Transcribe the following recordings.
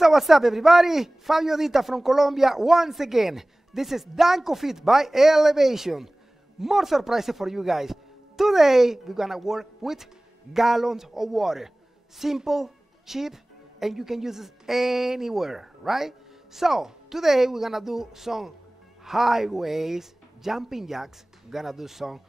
What's up, what's up, everybody? Fabio Dita from Colombia once again. This is Danqo Fit by Elevation. More surprises for you guys. Today, we're gonna work with gallons of water. Simple, cheap, and you can use it anywhere, right? So, today we're gonna do some highways, jumping jacks. We're gonna do some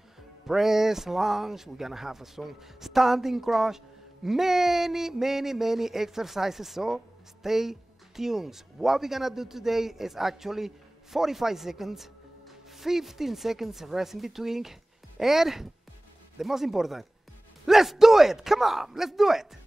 press lunge. We're gonna have some standing crush. Many, many, many exercises. So stay tuned. What we're gonna do today is actually 45 seconds, 15 seconds rest in between, and the most important, let's do it! Come on, let's do it!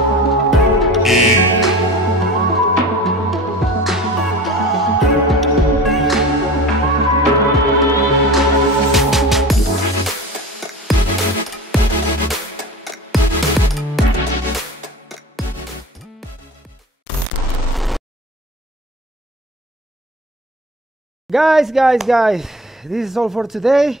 Guys, guys, guys, this is all for today.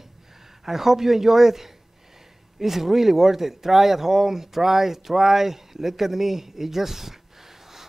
I hope you enjoy it. It's really worth it. Try at home, try, try. Look at me. It just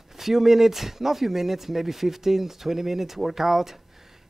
few minutes, not few minutes, maybe 15, 20 minutes workout.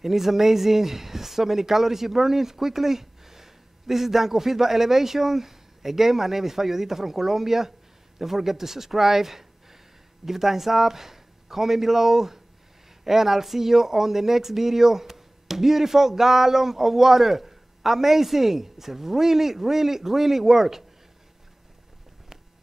And it's amazing. So many calories you burn it quickly. This is Danqo by Elevation. Again, my name is Fabio Dita from Colombia. Don't forget to subscribe, give a thumbs up, comment below, and I'll see you on the next video. Beautiful gallon of water. Amazing. It's a really, really, really work.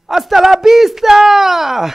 Hasta la vista!